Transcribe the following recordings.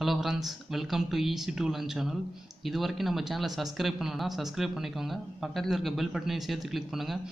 Hello friends welcome to easy to learn channel இது வரைக்கும் நம்ம சேனலை சப்ஸ்கிரைப் பண்ணலன்னா சப்ஸ்கிரைப் பண்ணிக்கோங்க. பக்கத்தில் இருக்க பெல் பட்டனையும் சேர்த்து கிளிக் பண்ணுங்கள்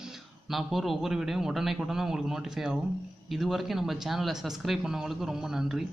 நான் போகிற ஒவ்வொரு வீடியோவும் உடனே உடனே உங்களுக்கு நோட்டிஃபை ஆகும். இது வரைக்கும் நம்ம சேனலை சப்ஸ்கிரைப் பண்ணவங்களுக்கு ரொம்ப நன்றி.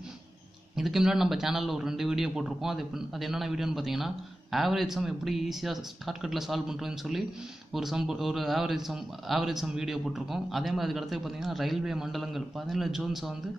இதுக்கு முன்னாடி நம்ம சேனலில் ஒரு ரெண்டு வீடியோ போட்டிருக்கோம். அது அது என்னென்ன வீடியோன்னு பார்த்தீங்கன்னா ஆவரேஜ் சம் எப்படி ஈஸியாக ஷார்ட்கட்டில் சால்வ் பண்ணுறதுன்னு சொல்லி ஒரு சம் ஒரு average sum average sum video போட்டிருக்கோம். அதே மாதிரி அதுக்கு அடுத்து பார்த்தீங்கன்னா ரயில்வே மண்டலங்கள். பதினேழு ஜோன்ஸை வந்து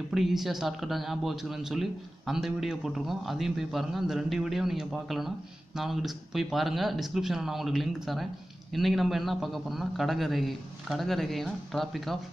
எப்படி ஈஸியாக ஷார்ட்கட்டாக ஞாபகம் வச்சுக்கிறேன்னு சொல்லி அந்த வீடியோ போட்டிருக்கோம். அதையும் போய் பாருங்கள் அந்த ரெண்டு வீடியோ நீங்கள் பார்க்கலன்னா நான் உங்களுக்கு டிஸ் போய் பாருங்கள் டிஸ்கிரிப்ஷனில் நான் உங்களுக்கு லிங்க் தரேன். இன்றைக்கி நம்ம என்ன பார்க்க போகிறோம்னா கடகரேகை. கடகரேகைனா டிராபிக் ஆஃப்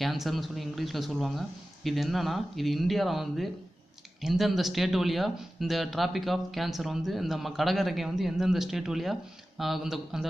கேன்சர்னு சொல்லி இங்கிலீஷில் சொல்லுவாங்க. இது என்னன்னா இது இந்தியாவில் வந்து எந்தெந்த ஸ்டேட் வழியாக இந்த டிராபிக் ஆஃப் கேன்சர் வந்து இந்த ம கடகரைக்கை வந்து எந்தெந்த ஸ்டேட் வழியாக அந்த அந்த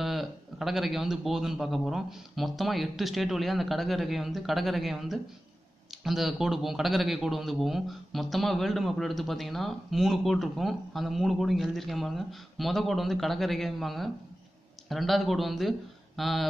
கடகரைக்கை வந்து போகுதுன்னு பார்க்க போகிறோம் மொத்தமாக எட்டு ஸ்டேட் வழியாக அந்த கடகரைக்கை வந்து கடகரைக்கை வந்து அந்த கோடு போகும் கடற்கரைக்கை கோடு வந்து போகும். மொத்தமாக வேர்ல்டு மேப்பில் எடுத்து பார்த்தீங்கன்னா மூணு கோடு இருக்கும். அந்த மூணு கோடு இங்கே எழுதியிருக்கேன் பாருங்க. மொதல் கோடு வந்து கடற்கரைக்கைம்பாங்க ரெண்டாவது கோடு வந்து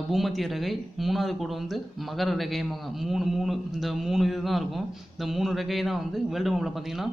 பூமத்திய ரகை. மூணாவது கோடு வந்து மகர ரேகைம்பாங்க மூணு மூணு இந்த மூணு இது தான் இருக்கும். இந்த மூணு ரேகை தான் வந்து வேர்ல்டு மேப்பில் பார்த்தீங்கன்னா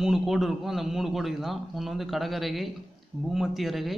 மூணு கோடு இருக்கும். அந்த மூணு கோடு இதுதான். ஒன்று வந்து கடகரேகை பூமத்திய ரகை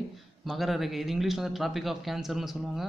மகர ரகை. இது இங்கிலீஷில் வந்து டிராபிக் ஆஃப் கேன்சர்னு சொல்லுவாங்க.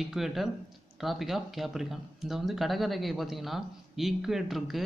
ஈக்குவேட்டர் டிராபிக் ஆஃப் கேப்ரிகான் இந்த வந்து கடகரேகை பார்த்தீங்கன்னா ஈக்குவேட்டருக்கு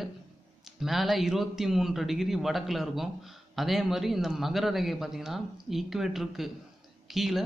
மேலே இருபத்தி மூன்று டிகிரி வடக்கில் இருக்கும். அதே மாதிரி இந்த மகர ரேகை பார்த்தீங்கன்னா ஈக்குவேட்டருக்கு கீழே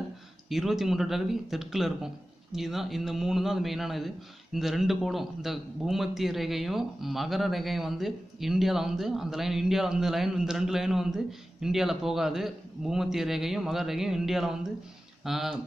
இருபத்தி மூன்று டிகிரி தெற்கில் இருக்கும். இதுதான் இந்த மூணு தான் அது மெயினான இது. இந்த ரெண்டு கோடும் இந்த பூமத்திய ரேகையும் மகர ரேகையும் வந்து இந்தியாவில் வந்து அந்த லைன் இந்தியாவில் அந்த லைன் இந்த ரெண்டு லைனும் வந்து இந்தியாவில் போகாது. பூமத்திய ரேகையும் மகர ரேகையும் இந்தியாவில் வந்து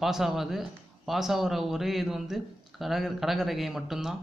பாஸ் ஆகாது. பாஸ் ஆகிற ஒரே இது வந்து கடக கடகரேகை மட்டும்தான்.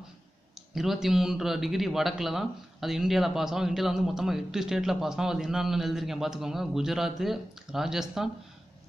இருபத்தி மூன்று டிகிரி வடக்கில் தான் அது இந்தியாவில் பாஸ் ஆகும். இந்தியாவில் வந்து மொத்தமாக எட்டு ஸ்டேட்டில் பாஸ் ஆகும். அது என்னென்னு எழுதியிருக்கேன் பார்த்துக்கோங்க. குஜராத்து ராஜஸ்தான்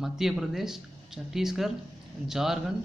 மத்திய பிரதேஷ் சத்தீஸ்கர் ஜார்க்கண்ட்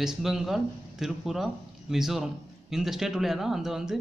வெஸ்ட் பெங்கால் திரிபுரா மிசோரம். இந்த ஸ்டேட் வழியாக தான் அந்த வந்து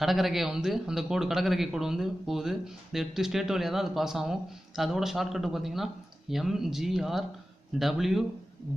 கடற்கரைக்கை வந்து அந்த கோடு கடற்கரைக்கை கோடு வந்து போகுது. இந்த எட்டு ஸ்டேட் வழியாக தான் அது பாஸ் ஆகும். அதோட ஷார்ட்கட்டு பார்த்தீங்கன்னா MGR W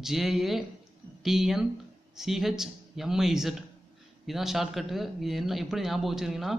J A T N C H M I Z இதுதான் ஷார்ட்கட்டு இது என்ன எப்படி ஞாபகம் வச்சுருக்கீங்கன்னா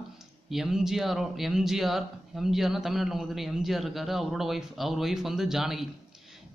எம்ஜிஆரோ எம்ஜிஆர் எம்ஜிஆர்னா தமிழ்நாட்டில் உங்களுக்கு தெரியும். எம்ஜிஆர் இருக்கார் அவரோட ஒய்ஃப் அவர் ஒய்ஃப் வந்து ஜானகி.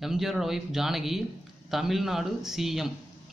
எம்ஜிஆரோட ஒய்ஃப் ஜானகி தமிழ்நாடு சிஎம்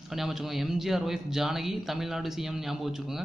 ஞாபகம் வச்சுக்கோங்க எம்ஜிஆர் ஒய்ஃப் ஜானகி தமிழ்நாடு சிஎம் ஞாபகம் வச்சுக்கோங்க.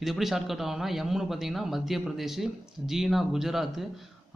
இது எப்படி ஷார்ட்கட் ஆகும்னா எம்னு பார்த்தீங்கன்னா மத்திய பிரதேஷ் ஜீனா குஜராத்து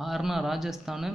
ஆர்னா ராஜஸ்தானு.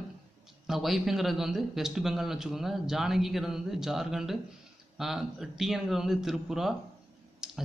ஒய்ஃபுங்கிறது வந்து வெஸ்ட் பெங்கால்னு வச்சுக்கோங்க. ஜானகிங்கிறது வந்து ஜார்க்கண்டு டிஎன்கிறது வந்து திரிபுரா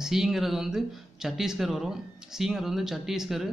சிங்கிறது வந்து சத்தீஸ்கர் வரும் சிங்கிறது வந்து சத்தீஸ்கர்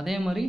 அதே மாதிரி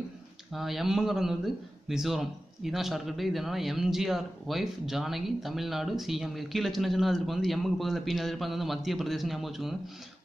எம்முங்கிறது வந்து மிசோரம். இதுதான் ஷார்ட்கட்டு இது என்னென்னா எம்ஜிஆர் ஒய்ஃப் ஜானகி தமிழ்நாடு சிஎம் கீழே சின்ன சின்ன அதுக்கு வந்து எம்முக்கு பக்கத்தில் பீன் அதிர்ப்பு வந்து மத்திய பிரதேசம் ஞாபகம் வச்சுக்கோங்க.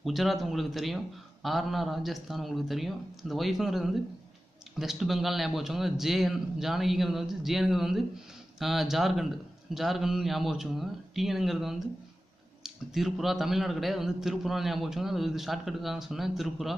குஜராத் உங்களுக்கு தெரியும் ஆர்னா ராஜஸ்தான் உங்களுக்கு தெரியும். இந்த ஒய்ஃபுங்கிறது வந்து வெஸ்ட் பெங்கால் ஞாபகம் வச்சுக்கோங்க. ஜேஎன் ஜானகிங்கிறது வந்து ஜேனுங்கிறது வந்து ஜார்க்கண்ட் ஜார்க்கண்ட் ஞாபகம் வச்சுக்கோங்க. டிஎனுங்கிறது வந்து திருப்புரா தமிழ்நாடு கிடையாது. வந்து திருப்புரா ஞாபகம் வச்சுக்கோங்க. அது இது ஷார்ட்கட்டுக்காக தான் சொன்னேன். திருப்புரா.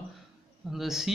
அந்த சி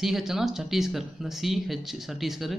சிஹெச்னா சத்தீஸ்கர் இந்த சிஹெச் சத்தீஸ்கர்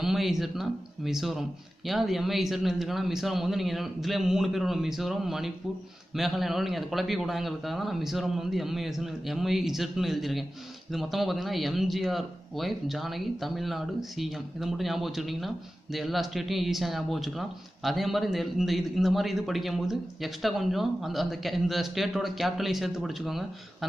எம்ஐஇசட்னா மிசோரம். ஏன் அது எம்ஐஇசட்னு எழுதிருக்கேன்னா மிசோரம் வந்து நீங்கள் இதில் மூணு பேர் வரும் மிசோரம் மணிப்பூர் மேகாலயாவில் நீங்கள் அதை குழப்பி கூடாங்கிறதுக்காக தான் நான் மிசோரம் வந்து எம்ஐஎஸ்னு எம்ஐஇசட்னு எழுதியிருக்கேன். இது மொத்தமாக பார்த்தீங்கன்னா எம்ஜிஆர் ஒய்ஃப் ஜானகி தமிழ்நாடு சிஎம் இதை மட்டும் ஞாபகம் வச்சுக்கிட்டிங்கன்னா இந்த எல்லா ஸ்டேட்டையும் ஈஸியாக ஞாபகம் வச்சுக்கலாம். அதே மாதிரி இந்த இந்த இது இந்த மாதிரி இது படிக்கும்போது எக்ஸ்ட்ரா கொஞ்சம் அந்த அந்த கே இந்த ஸ்டேட்டோட கேபிட்டலையும் சேர்த்து படிச்சுக்கோங்க. அதை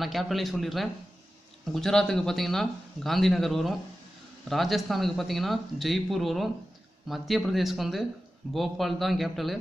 நான் கேபிட்டலையும் சொல்லிடுறேன். குஜராத்துக்கு பார்த்தீங்கன்னா காந்தி நகர் வரும். ராஜஸ்தானுக்கு பார்த்தீங்கன்னா ஜெய்ப்பூர் வரும். மத்திய பிரதேஷ்க்கு வந்து போபால் தான் கேபிட்டலு.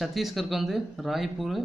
சத்தீஸ்கருக்கு வந்து ராய்ப்பூர்.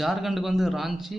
ஜார்க்கண்டுக்கு வந்து ராஞ்சி.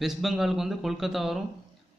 வெஸ்ட் பெங்காலுக்கு வந்து கொல்கத்தா வரும்.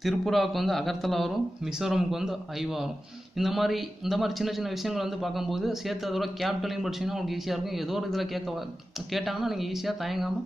திரிபுராவுக்கு வந்து அகர்த்தலா வரும். மிசோரமுக்கு வந்து ஐவா வரும். இந்த மாதிரி இந்த மாதிரி சின்ன சின்ன விஷயங்கள் வந்து பார்க்கும்போது சேர்த்து அதோட கேபிட்டலையும் படிச்சிங்கன்னா உங்களுக்கு ஈஸியாக இருக்கும். ஏதோ ஒரு இதில் கேட்க கேட்டாங்கன்னா நீங்கள் ஈஸியாக தயங்காமல்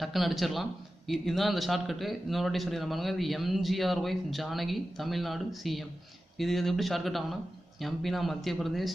டக்குன்னு அடிச்சிடலாம். இதுதான் இந்த ஷார்ட்கட்டு இன்னொரு வாட்டி சொல்லிடுறேன் பாருங்கள் இது எம்ஜிஆர் ஒய்ஃப் ஜானகி தமிழ்நாடு சிஎம் இது இது எப்படி ஷார்ட்கட் ஆகும்னா எம்பினா மத்திய பிரதேஷ்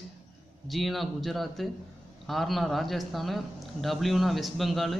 ஜீனா குஜராத்து ஆர்னா ராஜஸ்தானு டபிள்யூனா வெஸ்ட் பெங்காலு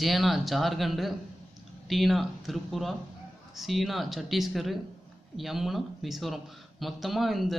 ஜேனா ஜார்க்கண்டு டீனா திரிபுரா சீனா சத்தீஸ்கர் எம்னா மிசோரம். மொத்தமாக இந்த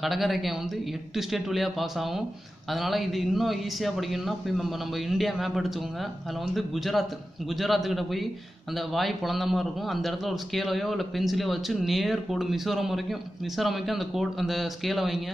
கடற்கரைக்கு வந்து எட்டு ஸ்டேட் வழியாக பாஸ் ஆகும். அதனால் இது இன்னும் ஈஸியாக படிக்கணும்னா போய் நம்ம நம்ம இந்தியா மேப் எடுத்துக்கோங்க. அதில் வந்து குஜராத் குஜராத்துக்கிட்ட போய் அந்த வாய் பிளந்த மாதிரி இருக்கும். அந்த இடத்துல ஒரு ஸ்கேலையோ இல்லை பென்சிலையோ வச்சு நேர் கோடு மிசோரம் வரைக்கும் மிசோரம் வரைக்கும் அந்த கோடு அந்த ஸ்கேலை வைங்க.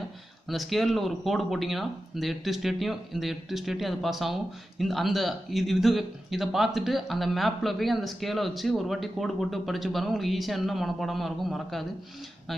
அந்த ஸ்கேலில் ஒரு கோடு போட்டிங்கன்னா இந்த எட்டு ஸ்டேட்டையும் இந்த எட்டு ஸ்டேட்டையும் அது பாஸ் ஆகும். இந்த அந்த இது இது இதை பார்த்துட்டு அந்த மேப்பில் போய் அந்த ஸ்கேலை வச்சு ஒரு வாட்டி கோடு போட்டு படித்து பாருங்கள் உங்களுக்கு ஈஸியாக இன்னும் மனப்பாடமாக இருக்கும் மறக்காது.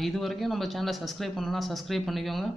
இது வரைக்கும் நம்ம சேனலை சப்ஸ்கிரைப் பண்ணலாம் சப்ஸ்கிரைப் பண்ணிக்கோங்க.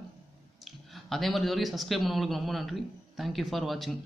அதே மாதிரி இது வரைக்கும் சப்ஸ்கிரைப் பண்ணவங்களுக்கு ரொம்ப நன்றி. தேங்க்யூ ஃபார் வாட்சிங்